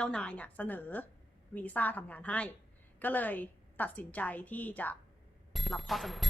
เจ้านายเนี่ยเสนอวีซ่าทำงานให้ ก็เลยตัดสินใจที่จะรับข้อเสนอ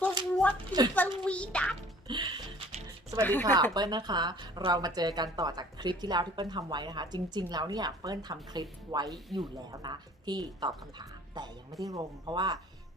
สวัสดีสวีดัต สวัสดีค่ะเปิ้ลนะคะ เรามาเจอกันต่อจากคลิปที่แล้วที่เปิ้ลทำไว้นะคะ จริง ๆ แล้วเนี่ยเปิ้ลทำคลิปไว้อยู่แล้วนะ ที่ตอบคำถามแต่ยังไม่ได้ลง เพราะว่า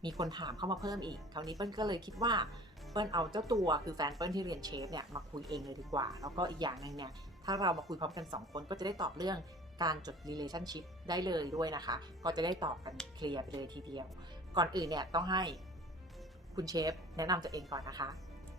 มีคนถามเข้ามาเพิ่มอีก คราวนี้เปิ้ลก็เลยคิดว่าเปิ้ลเอาเจ้าตัวคือแฟนเปิ้ลที่เรียนเชฟเนี่ยมาคุยเองเลยดีกว่า แล้วก็อีกอย่างหนึงเนี่ยถ้าเรามาคุยพร้อมกัน 2 คนก็จะได้ตอบเรื่องการจด relationship ได้เลยด้วยนะคะ ก็จะได้ตอบกันเคลียร์ไปเลยทีเดียว ก่อนอื่นเนี่ยต้องให้คุณเชฟแนะนำตัวเองก่อนนะคะ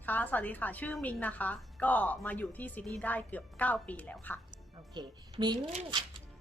ค่ะ สวัสดีค่ะ ชื่อมิงนะคะ ก็มาอยู่ที่ซิดนีย์ได้เกือบ 9 ปีแล้วค่ะ โอเค มิ้ง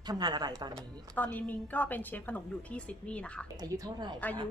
ทำงานอะไรตอนนี้ ตอนนี้มิงก็เป็นเชฟขนมอยู่ที่ซิดนีย์นะคะ อายุเท่าไหร่คะอายุ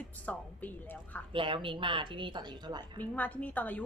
32 ปีแล้วค่ะ แล้วมิ้งมาที่นี่ตอนอายุเท่าไหร่คะมิงมาที่นี่ตอนอายุ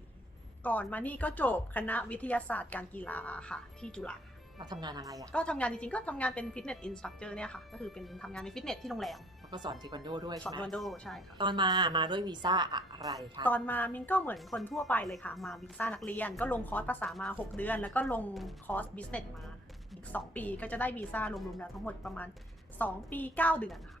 24 ก่อนมานี่ก็จบคณะวิทยาศาสตร์การกีฬาค่ะ ที่จุฬา มาทำงานอะไรอะก็ทำงานจริงๆก็ทำงานเป็นฟิตเนสอินสตรัคเตอร์เนี่ยค่ะ ก็คือเป็นทำงานในฟิตเนสที่โรงแรมแล้วก็สอนเทควันโดด้วยสอนใช่ไหมวันโดใช่ค่ะ ตอนมามาด้วยวีซ่าอะไรคะตอนมามิงก็เหมือนคนทั่วไปเลยค่ะ มาวีซ่านักเรียน ก็ลงคอร์สภาษามา 6 เดือน แล้วก็ลงคอร์สบิสเนสมาอีก 2 ปีก็จะได้วีซ่ารวมๆแล้วทั้งหมดประมาณ 2 ปี 9 เดือนค่ะ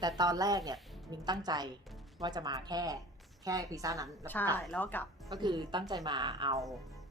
แต่ตอนแรกเนี่ยมิ้งตั้งใจว่าจะมาแค่แค่วีซ่านั้นแล้วก็ใช่ กลับแล้วก็กลับก็คือตั้งใจมาเอา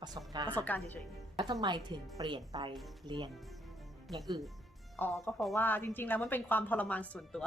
ประสบการณ์ประสบการณ์เฉย แล้วทำไมถึงเปลี่ยนไปเรียนอย่างอื่นๆอ๋อ ก็เพราะว่าจริง ๆ แล้วมันเป็นความทรมานส่วนตัว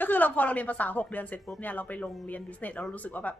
ก็คือเราพอเราเรียนภาษา 6 เดือนเสร็จปุ๊บเนี่ยเราไปลงเรียนบิสเนสเรารู้สึกว่าแบบ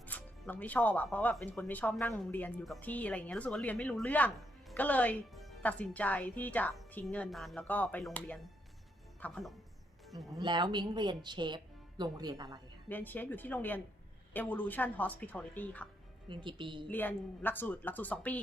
เราไม่ชอบอะเพราะว่าเป็นคนไม่ชอบนั่งเรียนอยู่กับที่อะไรอย่างเงี้ยรู้สึกว่าเรียนไม่รู้เรื่อง ก็เลยตัดสินใจที่จะทิ้งเงินนั้น แล้วก็ไปโรงเรียนทำขนม แล้วมิ้งเรียนเชฟโรงเรียนอะไรคะเรียนเชฟอยู่ที่โรงเรียน Evolution Hospitality ค่ะ เรียนกี่ปี เรียนหลักสูตรหลักสูตร 2 ปี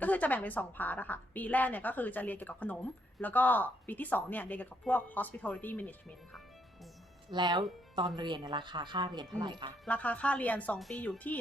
ก็คือจะแบ่งเป็น2พาร์ทอะค่ะ ปีแรกเนี่ยก็คือจะเรียนเกี่ยวกับขนม แล้วก็ปีที่2เนี่ยเรียนเกี่ยวกับพวก hospitality management ค่ะอืมแล้วตอนเรียนเนี่ยราคาค่าเรียนเท่าไหร่คะ ราคาค่าเรียน 2 ปีอยู่ที่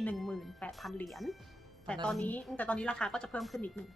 18,000 เหรียญ แต่ตอนนี้แต่ตอนนี้ราคาก็จะเพิ่มขึ้นนิดนึง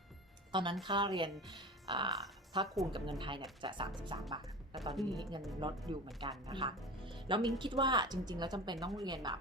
ตอนนั้นค่าเรียนอ่าถ้าคูณกับเงินไทยเนี่ยจะ 33 บาท แต่ตอนนี้อืมเงินลดอยู่เหมือนกันนะคะ แล้วมิ้งคิดว่าจริง ๆ แล้วจำเป็นต้องเรียนแบบ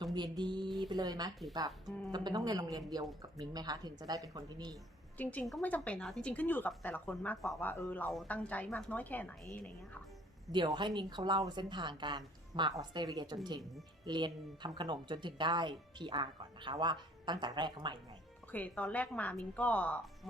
โรงเรียนดีไปเลยไหมหรือแบบจำเป็นต้องเรียนโรงเรียนเดียวกับมิ้งไหมคะถึงจะได้เป็นคนที่นี่ จริง ๆ ก็ไม่จำเป็นนะจริง ๆ ขึ้นอยู่กับแต่ละคนมากกว่าว่าเออเราตั้งใจมากน้อยแค่ไหนอะไรเงี้ยค่ะ เดี๋ยวให้มิ้งเขาเล่าเส้นทางการมาออสเตรเลียจนถึงเรียนทำขนมจนถึงได้ PR ก่อนนะคะว่าตั้งแต่แรกเขามายังไงโอเค ตอนแรกมามินก็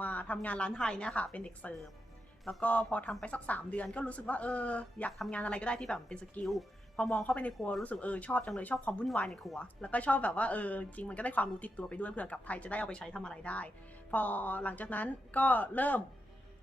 มาทำงานร้านไทยเนี่ยค่ะ เป็นเด็กเสิร์ฟแล้วก็พอทำไปสัก 3 เดือนก็รู้สึกว่าเอออยากทำงานอะไรก็ได้ที่แบบเป็นสกิล พอมองเข้าไปในครัวรู้สึกเออชอบจังเลยชอบความวุ่นวายในครัว แล้วก็ชอบแบบว่าเออจริงมันก็ได้ความรู้ติดตัวไปด้วยเผื่อกลับไทยจะได้เอาไปใช้ทำอะไรได้ พอหลังจากนั้นก็เริ่ม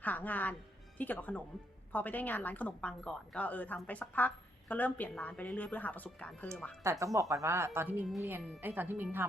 หางานที่เกี่ยวกับขนม พอไปได้งานร้านขนมปังก่อน ก็เออทำไปสักพักก็เริ่มเปลี่ยนร้านไปเรื่อยๆเพื่อหาประสบการณ์เพิ่มอะค่ะแต่ต้องบอกก่อนว่าตอนที่มิ้งเรียนไอ้ยตอนที่มิ้งท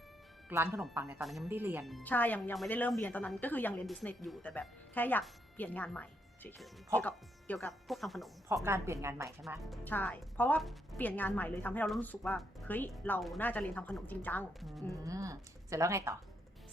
ำร้านขนมปังเนี่ยตอนนั้นยังไม่ได้เรียน ใช่ยังยังไม่ได้เริ่มเรียนตอนนั้น ก็คือยังเรียนบิสเนสอยู่แต่แบบแค่อยากเปลี่ยนงานใหม่ เฉยๆเพราะเกี่ยวกับเกี่ยวกับพวกทำขนมเพราะการเปลี่ยนงานใหม่ใช่ไหมใช่ เพราะว่าเปลี่ยนงานใหม่เลยทำให้เรารู้สึกว่าเฮ้ยเราน่าจะเรียนทำขนมจริงจังอือืมมเสร็จแล้วไงต่อ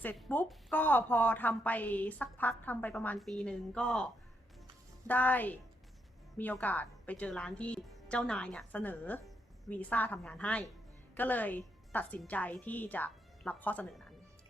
เสร็จปุ๊บก็พอทำไปสักพักทำไปประมาณปีหนึ่งก็ได้มีโอกาสไปเจอร้านที่เจ้านายเนี่ยเสนอวีซ่าทำงานให้ ก็เลยตัดสินใจที่จะรับข้อเสนอนั้น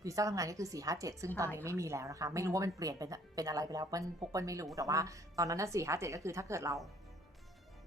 วีซ่าทำงานก็คือ 4 5 7 ซึ่งตอนนี้ใช่ค่ะไม่มีแล้วนะคะ ไม่รู้ว่ามันเปลี่ยนเป็นเป็นอะไรไปแล้วเปิ้ลพวกเปิ้ลไม่รู้แต่ว่าอืมตอนนั้นนะ4 5 7 ก็คือถ้าเกิดเรา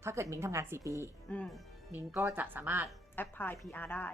ถ้าเกิดมิ้งทำงาน 4 ปีอืมมิ้งก็จะสามารถแอปพลาย PR ได้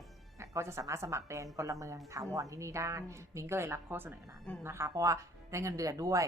ก็จะสามารถสมัครเป็นพลเมืองถาวรที่นี่ได้อืมมิ้งก็เลยรับข้อเสนอนั้นอืมนะคะ เพราะว่าได้เงินเดือนด้วย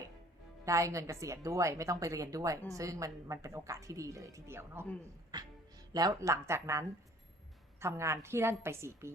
ได้เงินเกษียณด้วย ไม่ต้องไปเรียนด้วยอืมซึ่งมันมันเป็นโอกาสที่ดีเลยทีเดียวเนาะอืมแล้วหลังจากนั้น ทำงานที่นั่นไป 4 ปี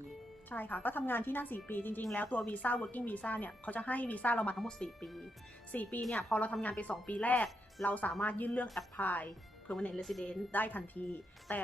ใช่ค่ะ ก็ทำงานที่นั่น 4 ปี จริง ๆ แล้วตัววีซ่า working visa เนี่ยเขาจะให้วีซ่าเรามาทั้งหมด 4 ปี 4 ปีเนี่ยพอเราทำงานไป 2 ปีแรก เราสามารถยื่นเรื่อง apply permanent resident ได้ทันที แต่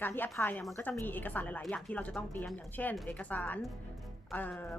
การที่ apply เนี่ยมันก็จะมีเอกสารหลาย ๆ อย่างที่เราจะต้องเตรียม อย่างเช่น เอกสาร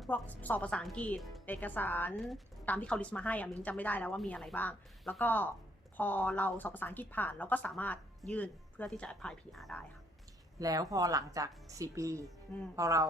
พวกสอบภาษาอังกฤษ เอกสารตามที่เขาลิสต์มาให้อะมิงจำไม่ได้แล้วว่ามีอะไรบ้าง แล้วก็พอเราสอบภาษาอังกฤษผ่านเราก็สามารถยื่นเพื่อที่จะ apply PR ได้ค่ะ แล้วพอหลังจาก 4 ปีอืมพอเรา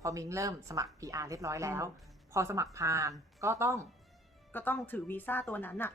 พอมิ้งเริ่มสมัคร PR เรียบร้อยแล้วอืมพอสมัครผ่านก็ต้องก็ต้องถือวีซ่าตัวนั้นอะ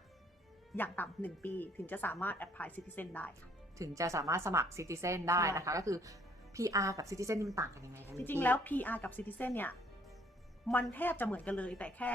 อย่างต่ำหนึ่งปีถึงจะสามารถ apply citizen ได้ค่ะถึงจะสามารถสมัคร Citizen ได้นะคะ ก็คือ PR กับ Citizen นี่มันต่างกันยังไงคะจริงๆแล้ว PR กับ citizen เนี่ย มันแทบจะเหมือนกันเลย แต่แค่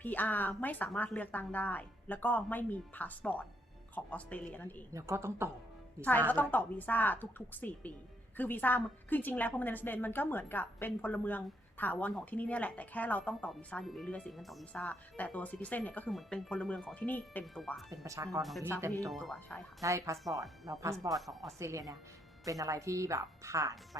PR ไม่สามารถเลือกตั้งได้ แล้วก็ไม่มีพาสปอร์ตของออสเตรเลียนั่นเอง แล้วก็ต้องต่อวีซ่าใช่ก็ต้องด้วยต่อวีซ่าทุกๆ 4 ปี คือวีซ่ามันคือจริงๆแล้ว permanent resident มันก็เหมือนกับเป็นพลเมืองถาวรของที่นี่เนี่ยแหละแต่แค่เราต้องต่อวีซ่าอยู่เรื่อยๆเสียเงินต่อวีซ่าแต่ตัว citizen เนี่ยก็คือเหมือนเป็นพลเมืองของที่นี่เต็มตัว เป็นประชากรของเป็นที่นี่เต็มประชากรที่ตัวใช่ค่ะได้พาสปอร์ตแล้วพาสปอร์ตของออสเตรเลียเนี่ยเป็นอะไรที่แบบผ่านไป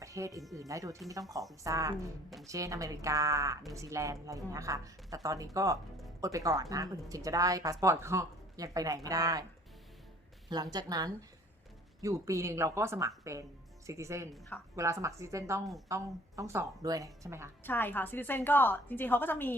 ประเทศอื่น ๆ ได้โดยที่ไม่ต้องขอวีซ่าอืมอย่างเช่นอเมริกา นิวซีแลนด์อะไรอย่างเงี้ยค่ะ แต่ตอนนี้ก็อดไปก่อนนะอืมถึงจะได้พาสปอร์ตก็ยังไปไหนไม่ได้ หลังจากนั้นอยู่ปีหนึ่งเราก็สมัครเป็น ซิติเซนค่ะ เวลาสมัครซิติเซนต้องต้องต้องสอบด้วยนะใช่ไหมคะ ใช่ค่ะ Citizen ก็จริงๆเขาก็จะมี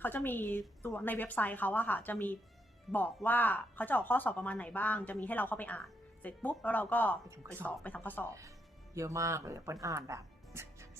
เขาจะมีตัวในเว็บไซต์เขาอะค่ะ จะมีบอกว่าเขาจะออกข้อสอบประมาณไหนบ้าง จะมีให้เราเข้าไปอ่าน เสร็จปุ๊บแล้วเราก็ไปทำข้ไปอสสออบบไปทำข้อสอบ เยอะมากเลยเปิ้ลอ่านแบบ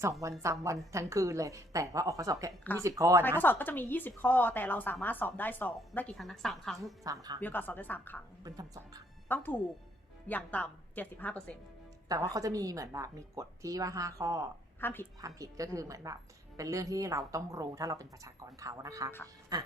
สองวันสามวันทั้งคืนเลย แต่ว่าออกข้อสอบแค่ค่ะยี่สิบข้อไปนะข้อสอบก็จะมี20ข้อ แต่เราสามารถสอบได้สอบได้กี่ครั้งนะสามครั้งสามครั้งมีโอกาสสอบได้สามครั้งเป็นทำสองครั้งต้องถูกอย่างต่ำ75เปอร์เซ็นต์ แต่ว่าเขาจะมีเหมือนแบบมีกฎที่ว่าห้าข้อห้ามผิดทำผิดก็คือเหมือนแบบเป็นเรื่องที่เราต้องรู้ถ้าเราเป็นประชากรเขานะคะค่ะอะ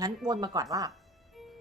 งั้นวนมาก่อนว่า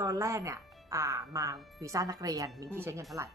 ตอนแรกเนี่ยอ่ามาวีซ่านักเรียนมีที่ใช้เงินเท่าไหร่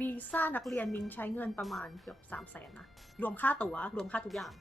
วีซ่านักเรียนมิงใช้เงินประมาณเกือบ3 0 0แสนนะรวมค่าตั๋วรวมค่าทุกอย่าง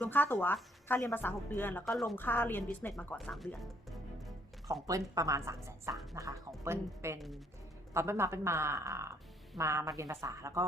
รวมค่าตั๋วค่าเรียนภาษา 6 เดือน แล้วก็ลงค่าเรียนบิสเนสมาก่อน 3 เดือน ของเปิ้ลประมาณ3ามแสนสามนะคะ ของเปิ้ลอืมเป็นตอนเปิ้ลมาเป็นมาอ่ามามาเรียนภาษาแล้วก็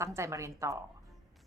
ตั้งใจมาเรียนต่อ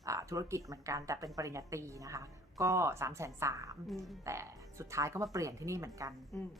อาธุรกิจเหมือนกัน แต่เป็นปริญญาตรีนะคะ ก็3ามแสนสามอืมแต่สุดท้ายก็มาเปลี่ยนที่นี่เหมือนกันอืม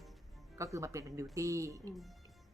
ก็คือมาเปลี่ยนเป็นบิวตี้อืม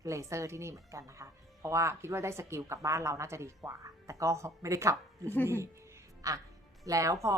เลเซอร์ที่นี่เหมือนกันนะคะ เพราะว่าคิดว่าได้สกิลกลับบ้านเราน่าจะดีกว่า แต่ก็ไม่ได้กลับอยู่ที่นี่อะแล้วพอ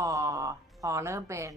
พอเริ่มเป็น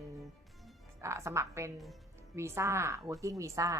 อ่าสมัครเป็นวีซ่า working visa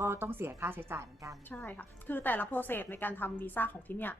ก็ต้องเสียค่าใช้จ่ายเหมือนกัน ใช่ค่ะ คือแต่ละโปรเซสในการทำวีซ่าของที่เนี่ย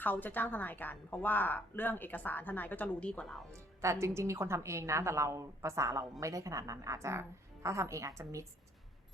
เขาจะจ้างทนายกัน เพราะว่าเรื่องเอกสารทนายก็จะรู้ดีกว่าเรา แต่จริง ๆ มีคนทำเองนะอืมแต่เราภาษาเราไม่ได้ขนาดนั้นอาจจะอืมถ้าทำเองอาจจะ miss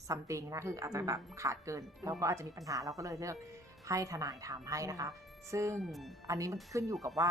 something นะคืออาจจะแบบอืมขาดเกิน แล้วก็อาจจะมีปัญหาเราก็เลยเลือกให้ทนายทำให้นะคะ ซึ่งอันนี้มันขึ้นอยู่กับว่า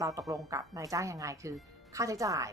เราตกลงกับนายจ้างยังไงคือค่าใช้จ่าย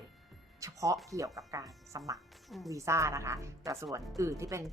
เฉพาะเกี่ยวกับการสมัครอืมวีซ่านะคะ แต่ส่วนอื่นที่เป็น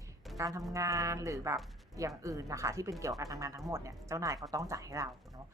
การทำงานหรือแบบอย่างอื่นนะคะ ที่เป็นเกี่ยวกับการทำงานทั้งหมดเนี่ยเจ้านายเขาต้องจ่ายให้เราเนาะ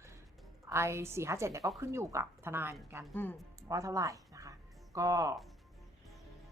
ไอสี่ห้าเจ็ดเนี่ยก็ขึ้นอยู่กับทนายเหมือนกันอืมว่าเท่าไหร่นะคะ ก็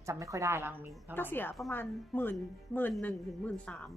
จำไม่ค่อยได้แล้วมีเท่าไหร่ก็เสียประมาณหมื่นหมื่นหนึ่งถึงหมื่นสาม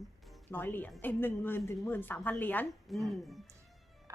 ร้อยเหรียญเอ้ยหนึ่งหมื่นถึงหมื่นสามพันเหรียญอืม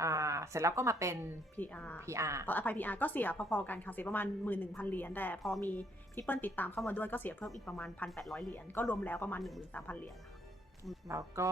อ่าเสร็จแล้วก็มาเป็น PR PR ตอน apply PR ก็เสียพอๆกันค่ะเสียประมาณหมื่นหนึ่งพันเหรียญแต่พอมี ที่เปิ้ลติดตามเข้ามาด้วยก็เสียเพิ่มอีกประมาณพันแปดร้อยเหรียญก็รวมแล้วประมาณหนึ่งหมื่นสามพันเหรียญนะคะแล้วก็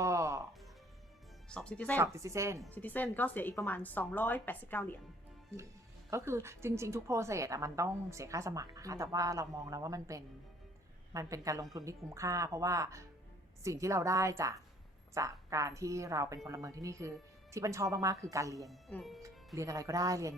สอบซิติเซนสอบ Citizen ซิติเซนก็เสียอีกประมาณสองร้อยแปดสิบเก้าเหรียญอืมก็คือจริง ๆ ทุกโปรเซสอะมันต้องเสียค่าสมัครนะอืคะมแต่ว่าเรามองแล้วว่ามันเป็นมันเป็นการลงทุนที่คุ้มค่า เพราะว่าสิ่งที่เราได้จากจากการที่เราเป็นพลเมืองที่นี่คือ ที่เป็นชอบมากๆคือการเรียนอืมเรียนอะไรก็ได้เรียน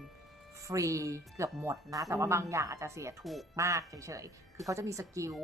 ฟรีเกือบหมดนะ แต่ว่าอืมบางอย่างอาจจะเสียถูกมากเฉยๆ คือเขาจะมีสกิล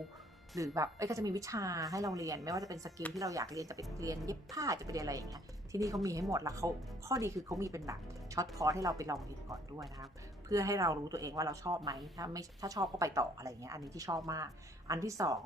หรือแบบเอ้ยก็จะมีวิชาให้เราเรียน ไม่ว่าจะเป็นสกิลที่เราอยากเรียนจะไปเรียนเย็บผ้าจะไปเรียนอะไรอย่างเงี้ยที่นี่เขามีให้หมดแล้วเขาข้อดีคือเขามีเป็นแบบช็อตคอร์สให้เราไปลองเรียนก่อนด้วยนะครับเพื่อให้เรารู้ตัวเองว่าเราชอบไหมถ้าไม่ถ้าชอบก็ไปต่ออะไรอย่างเงี้ยอันนี้ที่ชอบมาก อันที่สอง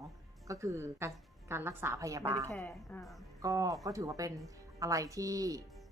ก็คือการการรักษาพยาไม่บาได้ลแคร์อ่าก็ก็ถือว่าเป็นอะไรที่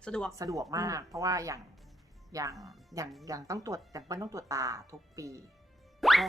สะดวกสะดวกมาก เพราะว่าอย่าง อย่างอย่างอย่างต้องตรวจแต่เปิ้ลต้องตรวจตาทุกปีก็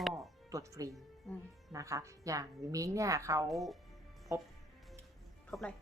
ตรวจฟรีอืมนะคะ อย่างมิ้งเนี่ยเขาพบครบเลย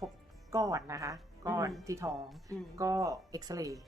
พบก้อนนะคะก้อนอืมที่ท้องอืมก็เอ็กซเรย์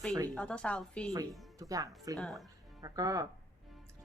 ฟรีอัลตราซาวฟรีฟรีทุกอย่างฟรีหมดแล้วก็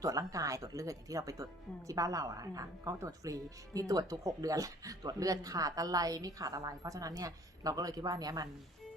ตรวจร่างกายตรวจเลือดอย่างที่เราไปตรวจอืมที่บ้านเราอะนะคะอืมก็ตรวจฟรีนี่อืมตรวจทุกหกเดือน ตรวจเลือดอืมขาดอะไรไม่ขาดอะไร เพราะฉะนั้นเนี่ยเราก็เลยคิดว่าอันเนี้ยมัน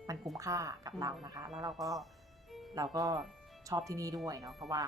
มันคุ้มค่ากับอืมเรานะคะ แล้วเราก็เราก็ชอบที่นี่ด้วยเนาะเพราะว่า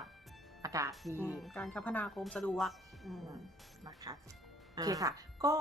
อากาศดีอืมการคมนาคมสะดวกอืมนะคะโอเคค่ะ ก็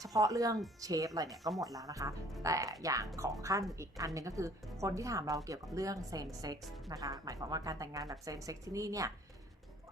เฉพาะเรื่องเชฟอะไรเนี่ยก็หมดแล้วนะคะ แต่อย่างของขั้นอีกอันหนึ่งก็คือ คนที่ถามเราเกี่ยวกับเรื่อง same sex นะคะ หมายความว่าการแต่งงานแบบ same sex ที่นี่เนี่ย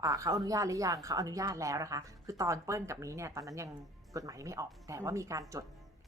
อ่าเขาอนุญาตหรือยังเขาอนุญาตแล้วนะคะ คือตอนเปิ้ลกับนี้เนี่ยตอนนั้นยังกฎหมายยังไม่ออก แต่ว่ามีการจด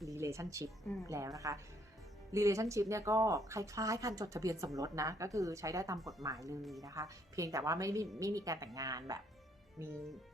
relationship อืมแล้วนะคะ relationship เนี่ยก็คล้ายๆการจดทะเบียนสมรสนะ ก็คือใช้ได้ตามกฎหมายเลยนะคะ เพียงแต่ว่าไม่ไม่ไม่มีการแต่งงานแบบ มี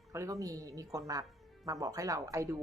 เขาเรียกว่ามีมีคนมามาบอกให้เราไอดู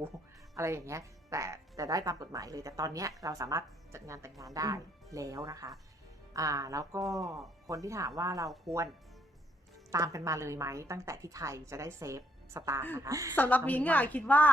อะไรอย่างเงี้ย แต่แต่ได้ตามกฎหมายเลย แต่ตอนเนี้ยเราสามารถจัดงานแต่งงานได้อืมแล้วนะคะ อ่าแล้วก็คนที่ถามว่าเราควรตามกันมาเลยไหมตั้งแต่ที่ไทยจะได้เซฟสตางค์นะคะสำหรับทำวิงไมอะคิดว่า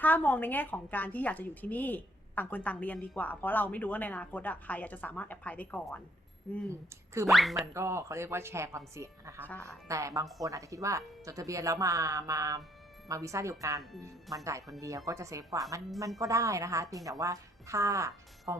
ถ้ามองในแง่ของการที่อยากจะอยู่ที่นี่ ต่างคนต่างเรียนดีกว่า เพราะเราไม่รู้ว่าในอนาคตอะใครอาจจะสามารถแอพพลายได้ก่อนอืมคือมันมันก็เขาเรียกว่าแชร์ความเสี่ยงนะคะใช่แต่บางคนอาจจะคิดว่าจดทะเบียนแล้วมามามาวีซ่าเดียวกันอืมมันจ่ายคนเดียวก็จะเซฟกว่ามันมันก็ได้นะคะเพียงแต่ว่าถ้าพอ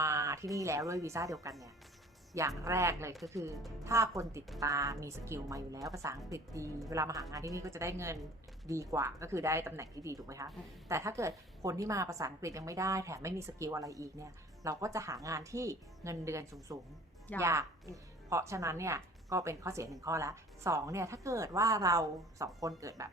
มาที่นี่แล้วด้วยวีซ่าเดียวกันเนี่ย อย่างแรกเลยก็คือ ถ้าคนติดตามมีสกิลมาอยู่แล้วภาษาอังกฤษดี เวลามาหางานที่นี่ก็จะได้เงินดีกว่า ก็คือได้ตำแหน่งที่ดีถูกไหมคะแต่ถ้าเกิดคนที่มาภาษาอังกฤษยังไม่ได้แถมไม่มีสกิลอะไรอีกเนี่ยเราก็จะหางานที่เงินเดือนสูงๆยากยากเพราะฉะนั้นเนี่ยก็เป็นข้อเสียหนึ่งข้อละสองเนี่ยถ้าเกิดว่าเราสองคนเกิดแบบ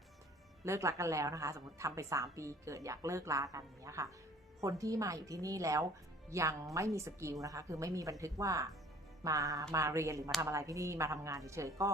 เลิกรักกันแล้วนะคะ สมมติทำไป 3 ปีเกิดอยากเลิกลากันอย่างเนี้ยค่ะ คนที่มาอยู่ที่นี่แล้วยังไม่มีสกิลนะคะ คือไม่มีบันทึกว่า มามาเรียนหรือมาทำอะไรที่นี่มาทำงานเฉยๆก็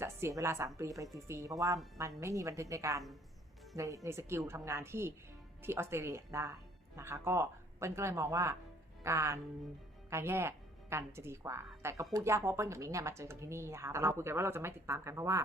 จะเสียเวลา 3 ปีไปฟรีๆเพราะว่ามันไม่มีบันทึกในการในในสกิลทำงานที่ที่ออสเตรเลียได้นะคะก็เปิ้ลก็เลยมองว่าการการแยกกันจะดีกว่า แต่ก็พูดยากเพราะเปิ้ลกับมิ้งเนี่ยมาเจอกันที่นี่นะคะแต่เราคุยกันว่าเราจะไม่ติดตามกันเพราะว่า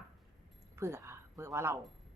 เผื่อเผื่อว่าเรา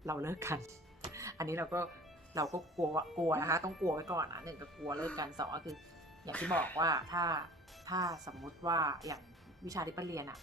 เราเลิกกัน อันนี้เราก็เราก็กลัวว่ากลัวนะคะ ต้องกลัวไว้ก่อนนะหนึ่งก็กลัวเลิกกันสองก็คือ อย่างที่บอกว่าถ้าถ้าสมมุติว่าอย่างวิชาที่เปิ้ลเรียนอะ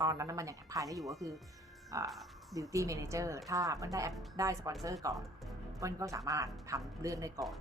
ตอนนั้นนะมันยังแอพพลายได้อยู่ก็คือดิวตี้แมเนเจอร์ถ้ามันได้ได้สปอนเซอร์ก่อนเปิ้ลก็สามารถทำเรื่องได้ก่อน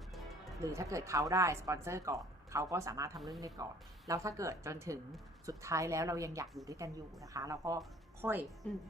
หรือถ้าเกิดเขาได้สปอนเซอร์ก่อนเขาก็สามารถทำเรื่องได้ก่อน แล้วถ้าเกิดจนถึงสุดท้ายแล้วเรายังอยากอยู่ด้วยกันอยู่นะคะ เราก็ค่อยอืม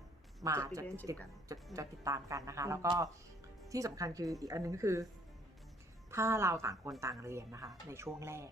มาจดจะ relationship ติดกันจะจะติดตามกันนะคะอืมแล้วก็ที่สำคัญคืออีกอันหนึงก็คือ ถ้าเราต่างคนต่างเรียนนะคะ ในช่วงแรก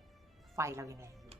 ไฟเรายังแรงอยู่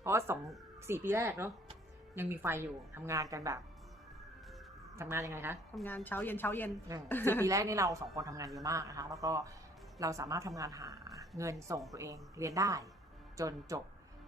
เพราะว่าสองสี่ปีแรกเนาะยังมีไฟอยู่ทำงานกันแบบทำงานยังไงคะทำงานเช้าเย็นเช้าเย็นอืมสี่ปีแรกนี่เราสองคนทำงานเยอะมากนะคะ แล้วก็เราสามารถทำงานหาเงินส่งตัวเองเรียนได้ จนจบ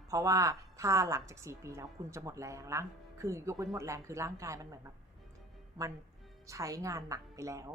เพราะว่าถ้าหลังจากสี่ปีแล้วคุณจะหมดแรงร่างคือยกเว้นหมดแรงคือร่างกายมันเหมือนแบบมันใช้งานหนักไปแล้ว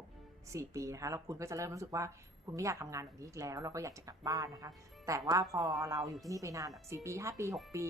สี่ปีนะคะแล้วคุณก็จะเริ่มรู้สึกว่าคุณไม่อยากทำงานแบบนี้อีกแล้ว แล้วก็อยากจะกลับบ้านนะคะ แต่ว่าพอเราอยู่ที่นี่ไปนานแบบสี่ปีห้าปีหกปี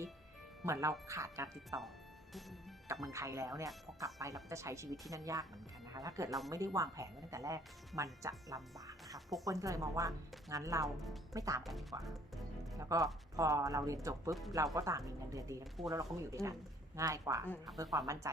เหมือนเราขาดการติดต่อกับเมืองไทยแล้วเนี่ยพอกลับไปเราก็จะใช้ชีวิตที่นั่นยากเหมือนกันนะคะถ้าเกิดเราไม่ได้วางแผนไว้ตั้งแต่แรกมันจะลำบากนะคะพวกคนก็เลยมองว่างั้นเราไม่ตามกันดีกว่า แล้วก็พอเราเรียนจบปุ๊บเราก็ต่างมีเงินเดือนดีทั้งคู่แล้วเราก็มาอยู่ด้วยกันง่ายกว่าอืมค่ะเพื่อความมั่นใจ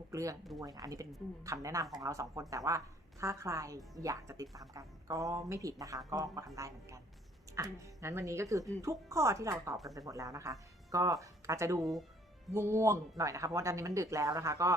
ทุกๆเรื่องด้วยนะอันนี้เป็นอืมคำแนะนำของเราสองคนแต่ว่าถ้าใครอยากจะติดตามกัน ก็ไม่ผิดนะคะ ก็อืมก็ทำได้เหมือนกัน อะอืมงั้นวันนี้ก็คืออมทุกข้อที่เราตอบกันไปหมดแล้วนะคะ ก็อาจจะดูง่วงๆหน่อยนะคะเพราะว่าตอนนี้มันดึกแล้วนะคะ ก็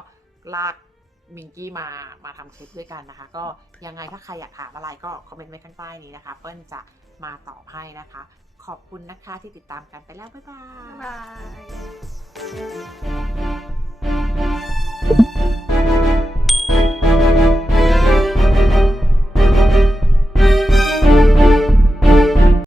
ลากมิงกี้มา มาทำคลิปด้วยกันนะคะ ก็ยังไงถ้าใครอยากถามอะไรก็คอมเมนต์ไว้ข้างใต้นี้นะคะ เปิ้ลจะมาตอบให้นะคะ ขอบคุณนะคะที่ติดตามกันไปแล้ว บ๊ายบาบ๊ายยบาย